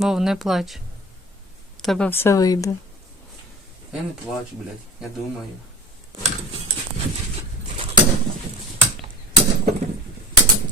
Вов, не плач. У тебе все вийде. Я не плачу, блядь, я думаю.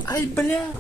Ай, блядь.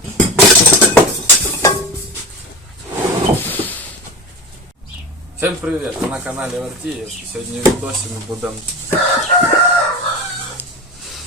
Всем привет, ви на каналі Вартієв. Сьогодні в відосі ми будемо...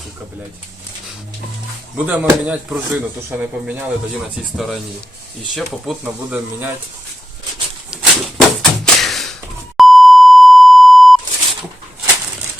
Сука, блядь. Будемо міняти пружину, ту, що не поміняли тоді на цій стороні. І ще попутно будемо міняти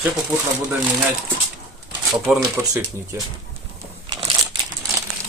Ще попутно будемо міняти опорні подшипники.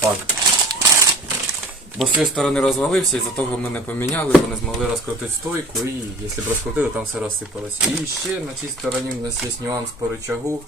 Факт. Бо з цієї сторони розвалився, і за того ми не поміняли, бо не змогли розкрутити стойку, і якщо б розкрутили, там все розсипалось. І ще на цій стороні у нас є нюанс по рычагу.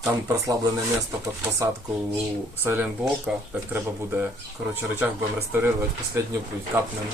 Там прослаблене місце під посадку у сайлентблока. Так треба буде, коротше, рычаг будемо реставрувати останню путь. Капнем,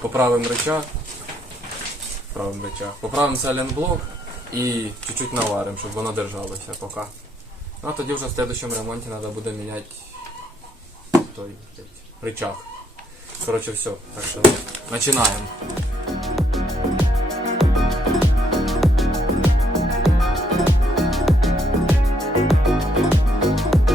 поправимо рычаг. Поправимо рычаг. Поправимо сайлентблок і чуть-чуть наваримо, щоб воно держалося поки. Ну а тоді вже в следующем ремонті треба буде міняти той рычаг. Коротше, все. Так що починаємо.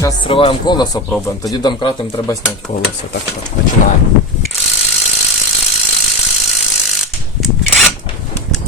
Зараз зриваємо колесо, пробуємо, тоді домкратом треба зняти колесо. Так що починаємо.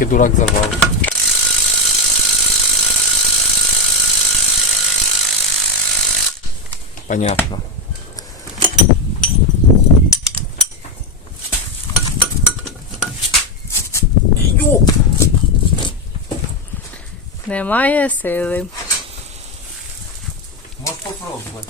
Такий дурак завал. Понятно. Йо! Немає сили.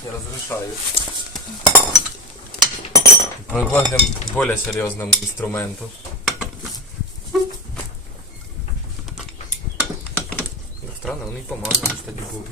Я разрешаю. Переходим к более серьезному инструменту. não, não incomoda, mas tá de boa.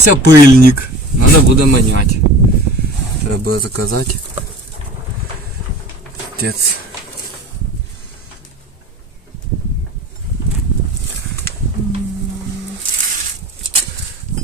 Порвався пильник. Надо буде міняти. Треба заказати. Отець.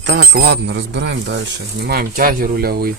Так, ладно, розбираємо далі. Знімаємо тяги рульові.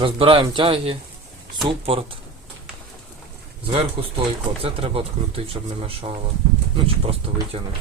Розбираємо тяги, супорт. Зверху стойку. Це треба відкрутити, щоб не мешало. Ну чи просто витягнути.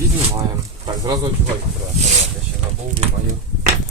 І знімаємо. Так, зразу очувайку треба порвати, я ще забув, думаю.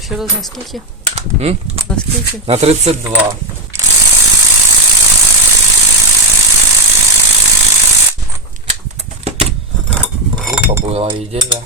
Ще раз на скільки? М? На скільки? На 32. Глупо була ідея.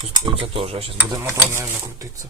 Чувствується теж. Зараз буде мотор, наверное, крутитися.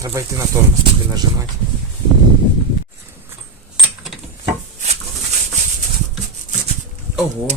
Треба йти на тормоз, тобі нажимати. Ого.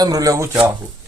Знімаємо рульову тягу. Поки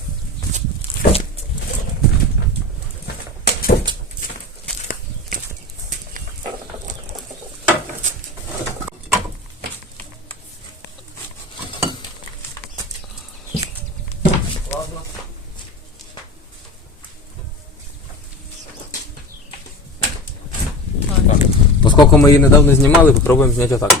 ми її недавно знімали, попробуємо зняти отак. Так.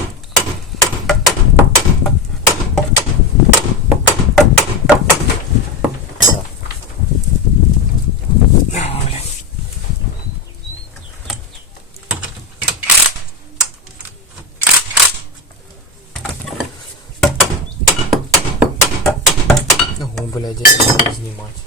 А, блядь, я не знімати.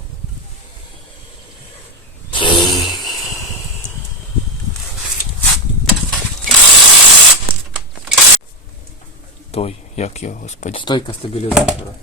Той, як його, господи. Стойка стабілізатора.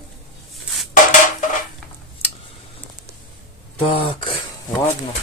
Так, ладно.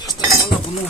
Сейчас я напну.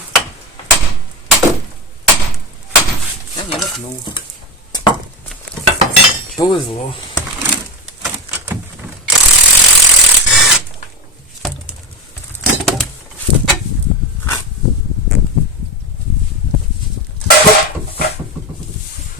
Я не напнул. Повезло.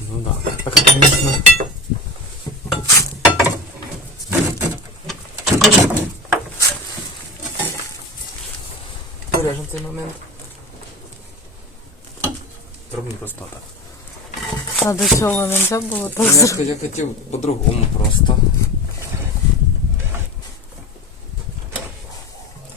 Ну да, так конечно. Порежем цей момент. Зробимо просто так. А до цього не можна було так зробити. я хотів по-другому просто.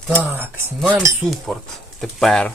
Так, знімаємо супорт. Тепер.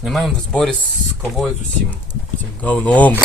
Знімаємо в зборі з кобою з усім. Цим говном.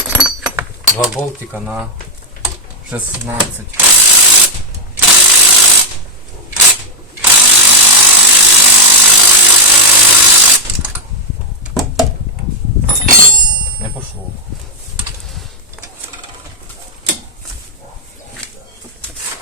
Два болтика на 16. Не пошло.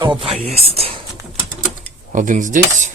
Опа, есть. Один здесь.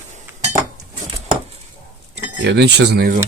І один ще знизу.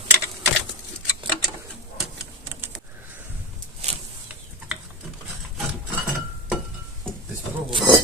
Десь пробував.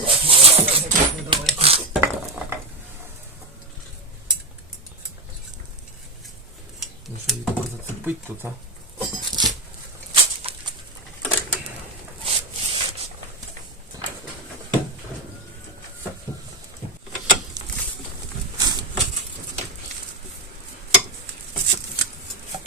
Ну що її тако зацепить тут, а?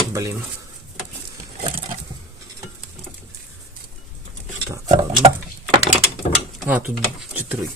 Блин. Так, ладно. А, тут чотири.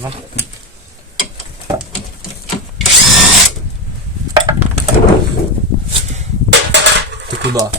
Ладно. Ты куда?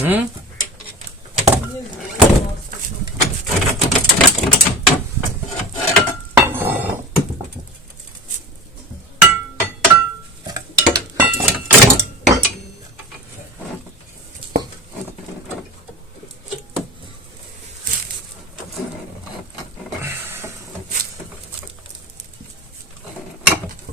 М?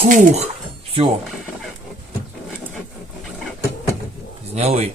Фух, все. Зняли.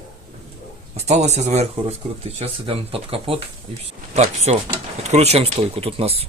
Осталося зверху розкрутити. Зараз йдемо під капот і все. Так, все. Відкручуємо стойку. Тут у нас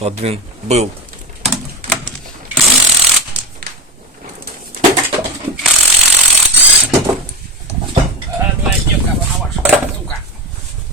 один был.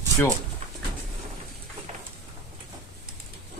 Все.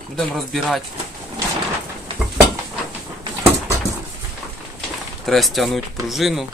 Будемо розбирати. Треба стягнути пружину.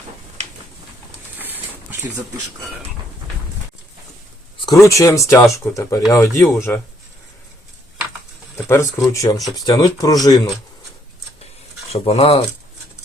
Пошли запишемо. Скручуємо стяжку тепер. Я одів уже. Тепер скручуємо, щоб стягнути пружину. Щоб вона.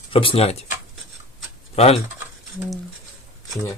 Щоб зняти. Правильно? Чи ні?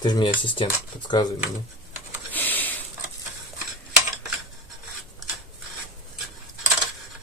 Ти ж мій асистент, підказуй мені.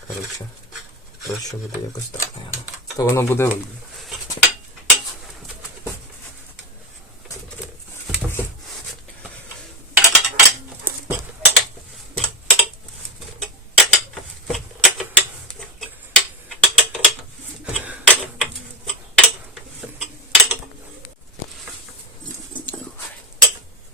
Коротше, проще буде якось так, наверное. То воно буде видно.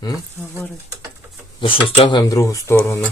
М? Говори. Ну що, стягуємо другу сторону.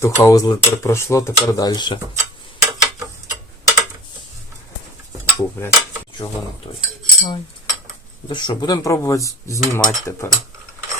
Тухаус литер пройшло, тепер далі. Фу, блядь, чого на той. Ой. Ну що, будемо пробувати знімати тепер.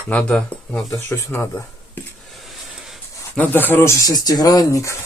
Надо, надо, щось надо. Надо хороший шестигранник.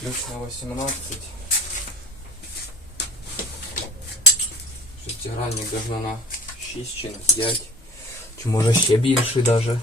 Плюс на 18. Шестигранник должно на 6 чи на 5. Чи може ще більший даже.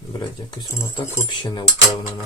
Блять, якось воно так вообще не впевнено.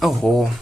Ого.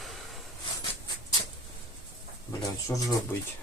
Блядь, що ж робить?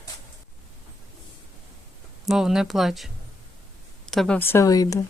Вов, не плач. У тебе все вийде.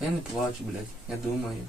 Я не плачу, блядь, я думаю.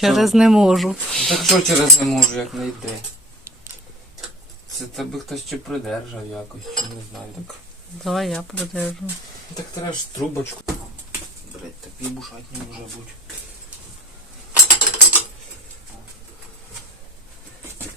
Через не можу. Так що через не можу, як не йде? Це тебе хтось чи придержав якось, чи не знаю так. Давай я придержу. Так треба ж трубочку. Блять, так і бушать не може бути.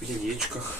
В яєчках.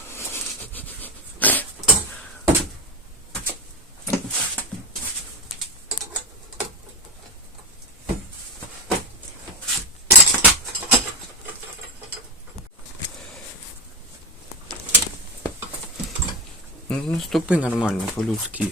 Ну, ну стопи нормально, по-людськи.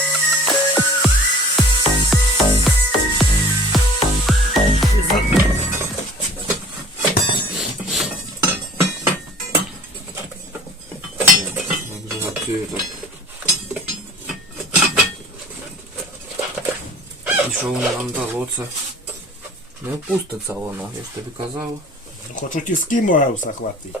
Не опуститься воно, я ж тобі казав. Ну, Хоч у тіски маю захватити.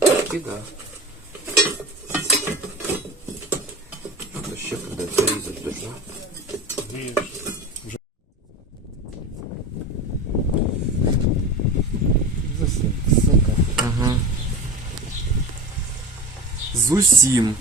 Тільки да. То ще придеться різати дуже. Ага. З усім.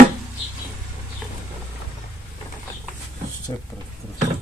Ще про-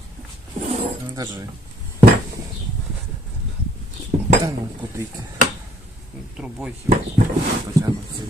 Ну, держи. Ну куди ти? Ну, Трубой хіба потягнуться.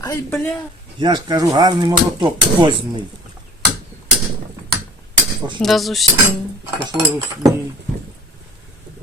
Ай, бля! Я ж кажу, гарний молоток возьми. Пошло, Да з усім. пошло ж усні.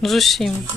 З усім.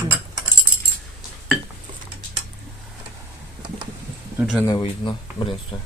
Тут же не видно. Блін, що.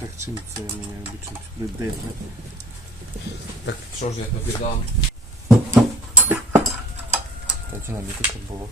Так чим це мене обичать придержати? Так що ж я тобі дам? Кстати, надо таке було.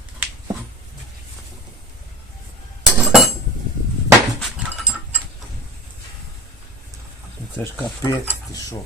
Ну, Це ж капець, ти що?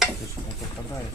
Ти ж не попадає.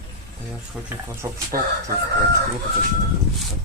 Я ж хочу, щоб шток чувствовать, крутиться чи не крутиться.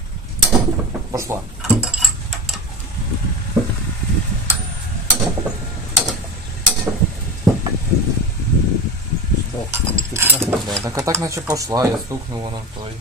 Пошла. Да, так а так наче пошла, я стукнув воно той.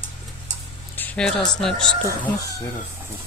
Ще раз значить стукну. Ще раз стукну.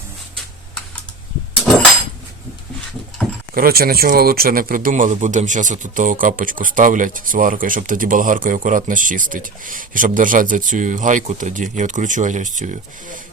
Коротше, нічого лучше не придумали, будемо зараз тут того капочку ставлять сваркою, щоб тоді болгаркою акуратно щистить. І щоб держати за цю гайку тоді і відкручувати ось цю.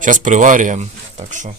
Зараз приварюємо, так що.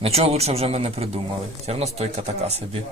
Нічого лучше вже ми не придумали. Все одно стойка така собі.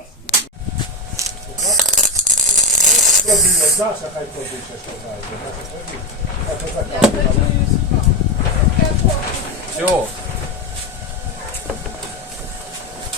Все.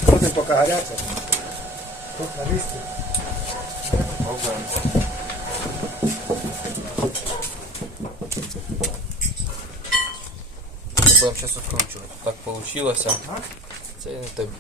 Будемо поки гаряче. Тут на місці. Будемо зараз відкручувати. Так вийшло. Це не тобі.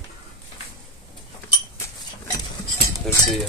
Держи, я.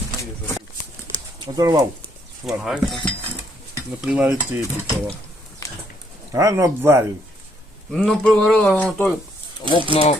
Оторвав. Ладно, Гайка. наплівали ти пікова. Гарно обварив. Ну, приварила воно той лопнув.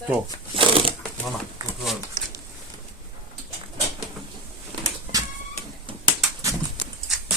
Хто? Мама,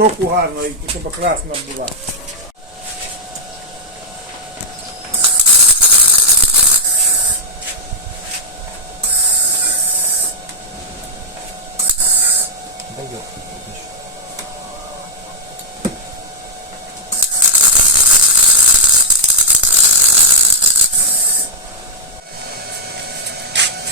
Току гарно, і щоб красна була.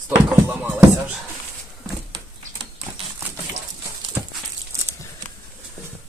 Стопка вламалася аж.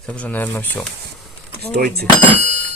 Це вже, мабуть, все. Стойці.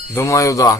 Думаю, да.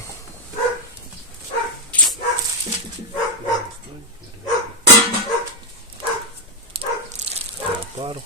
Пару.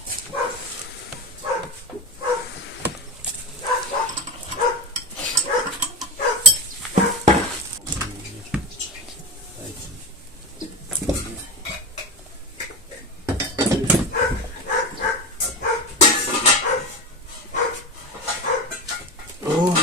О,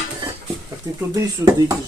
так йдеш.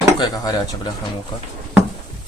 Мука яка гаряча, бляха мука.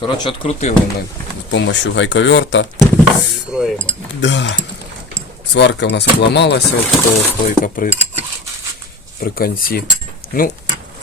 Коротше, відкрутили ми з допомогою гайковерта. Да. Сварка в нас обламалася от того стойка при, при конці. Ну,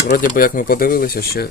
вроді би як ми подивилися, ще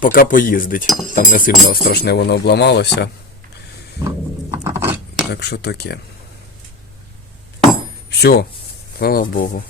поки поїздить. Там не сильно страшне воно обламалося. Так що таке. Все, слава Богу.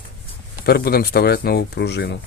Тепер будемо вставляти нову пружину.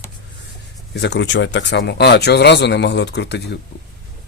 І закручувати так само. А, чого зразу не могли відкрутити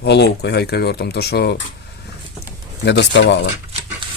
головкою гайковертом, то що не доставало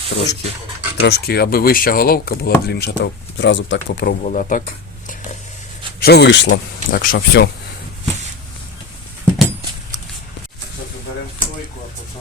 трошки. Трошки, аби вища головка була длинша, то зразу б так попробували, а так. Що вийшло? Так що все. Заберемо стойку, а потім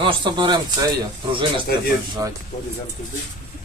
Ну аж соберемо це є. Пружини ж треба жать. туди.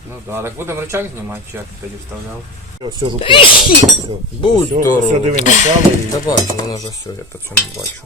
Ну да, так будемо рычаг знімати, чи як тоді вставляв. Все, руку. Все. Будь Все, здоров. все, диви наклали і... Та бачу, воно вже все, я по цьому бачу.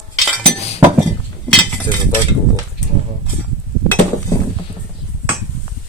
Це ж так було.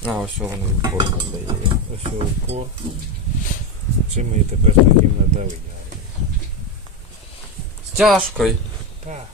А, ось воно відборку дає. Ось упор. Це ми тепер таким надавили. З тяжкою. Так.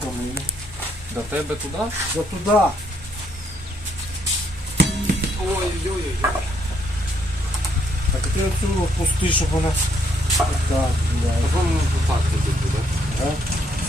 А чим? До тебе туди? До туди. Ой-ой-ой. Так ти оцю пусти, щоб вона... Так, да. Потім так тоді буде. Ага.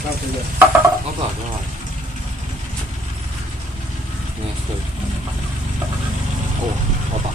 Так, я. Ну так, давай. Не, стой. О, опа.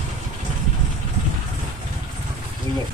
Диви.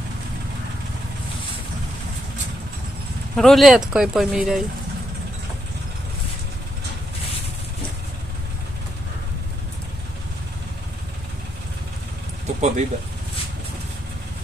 Рулеткою поміряй. Тупо диде.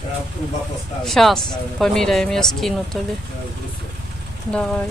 Треба. Щас поміряємо, я скину тобі. Давай.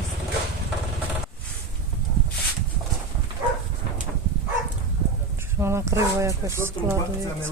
Вона криво якось знаєш?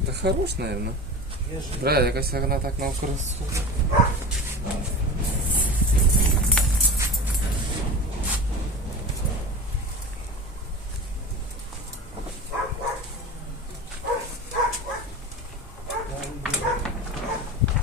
Да хорош, наверное. Бля, якось вона так навкруг.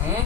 М?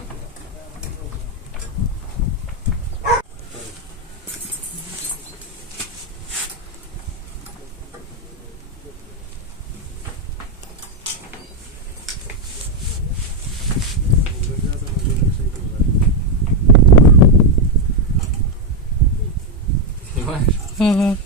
Понимаешь? Угу.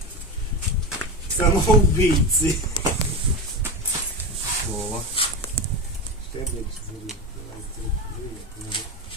Штеблич зрів.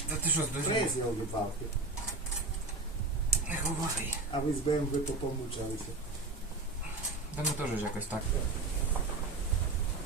Да ти що, здожив? Фрез його палки. Не говори. А ви з БМВ то помучалися. Та ми теж ж якось так.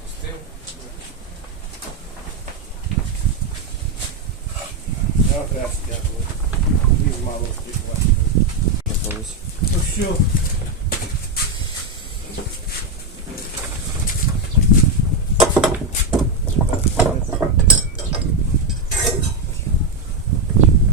Пустив. Я прям стягиваю. Из мало стекла. Колись. Ну все.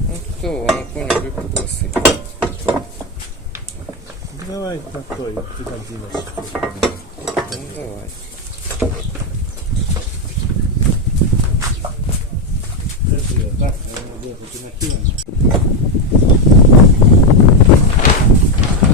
Ну хто, воно поняв, викупилося. Той, ты там делаешь. Ну давай. Держи, а так, наверное, где ты накинул.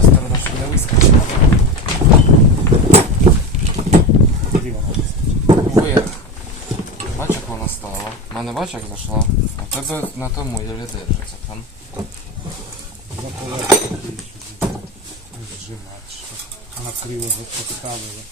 Сторона ж не вискочила. Где он? Вверх. Бач, як вона стала. У мене бач, як зайшла. А в тебе на тому еле держиться привозок поставили.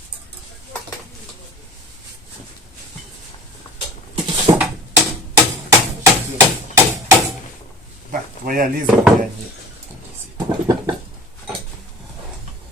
Да, твоя лиза, моя нет.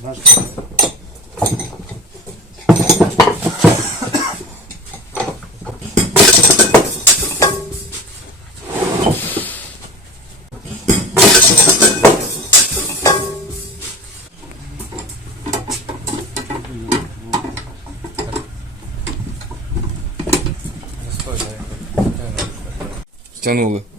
наш.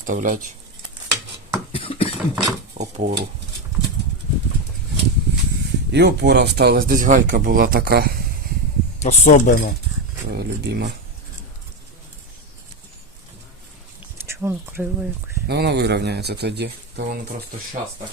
Вставляти опору. І опора всталась, десь гайка була така Особенно. твоя любима. Чого воно криво якось? Ну вона вирівняється тоді. То воно просто щас так.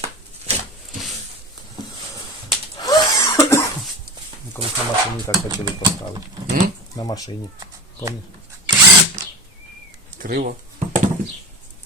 Мы колись на машине так хотели поставить. М? На машине. Помнишь? Криво.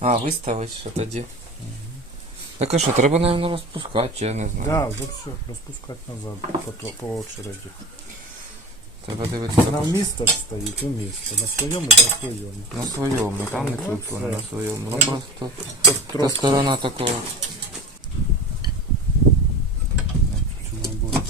А, виставить що тоді. Так а що, треба, мабуть, розпускати, чи я не знаю. Да, уже все. Распускать назад по, по очереди. Треба дивитися На место стоит, у места. На своем и на своем. на своєму, там не Ну, на своєму. Ну просто та сторона такого. чего будет.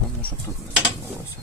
Головне, щоб тут не звернулося.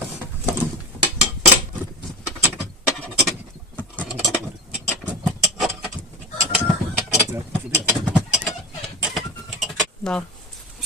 Да.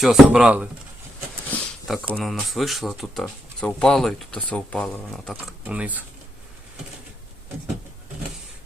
Все, собрали. Так воно у нас вийшло, тут це упало і тут це упало, воно так вниз.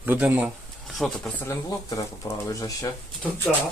Будемо. Що тепер селенблок треба поправити же ще? Тут да.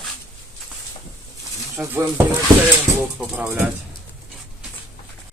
Зараз будемо селенблок поправляти.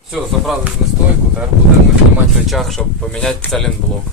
Все, забрали з стойку, тепер будемо знімати речах, щоб поміняти селенблок.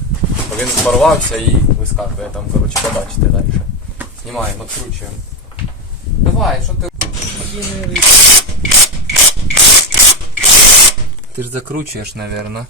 Бо Він порвався і вискакує там, коротше, побачите далі. Знімаємо, відкручуємо. Давай, що ти. Ти ж закручуєш, наверное.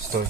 Стой.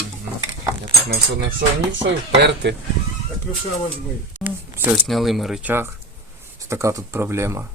Мгм. Я тут не все не що, ні в що вперти. Так ключа возьми. Все, сняли ми рычаг. Ось така тут проблема.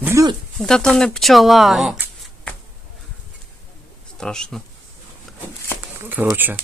Блядь! Та то не пчола. А. Страшно. Коротше.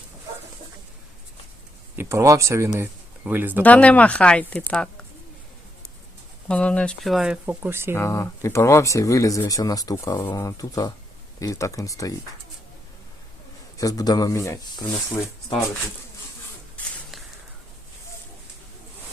І порвався він і виліз до Да не махай ти так. Воно не співає Ага. І порвався і виліз, і все настукало. Воно тут, а, і так він стоїть. Зараз будемо міняти. Принесли. Старий тут.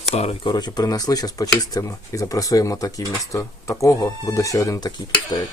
Старий, коротше, принесли, зараз почистимо і запресуємо такий вмісто такого, буде ще один такий стоять.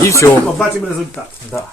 І все. Побачимо результат. Да.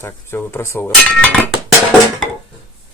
Так, все, випресовуємо.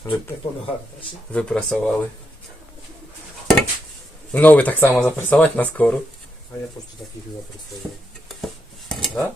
Ви, Так випресували. Новий так само запресувати на скору. А я просто таких запресовую. Да?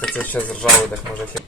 Так це ще зржавий, так може хі...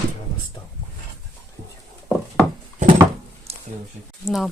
Треба ставку. Да.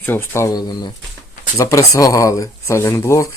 Все, вставили ми. Запресували сайлентблок.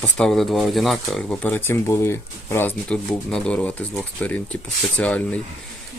Поставили два одинакових, бо перед цим були різні. Тут був надорвати з двох сторін, типу спеціальний.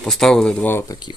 Поставили два отаких.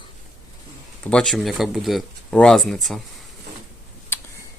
Побачимо, яка буде різниця.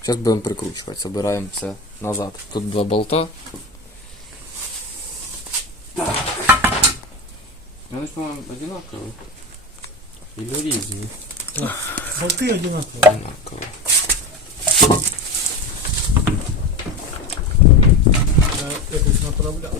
Зараз будемо прикручувати, збираємо це назад. Тут два болта. Вони по-моєму, одинакові. Или різні. Болти одинакові. Одинакові. Я якось направляв.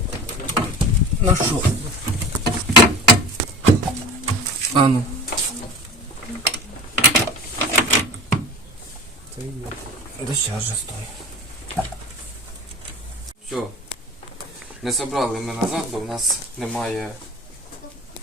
На що? А ну. Да сейчас же стой. Все. Не собрали ми назад, бо в нас немає.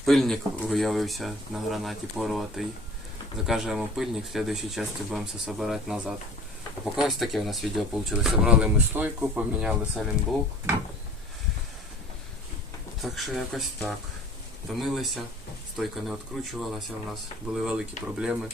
Пильник виявився на гранаті порватий. Закажемо пильник, в следующій часті будемо все собирати назад. А поки ось таке у нас відео вийшло. Собрали ми стойку, поміняли салінблок. Так що якось так. Домилися, стойка не відкручувалася у нас, були великі проблеми.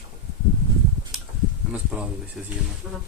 Ми справилися з ними.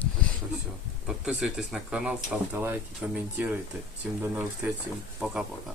Так що все. Підписуйтесь на канал, ставте лайки, коментуйте. Всім до нових зустрічей. Пока-пока.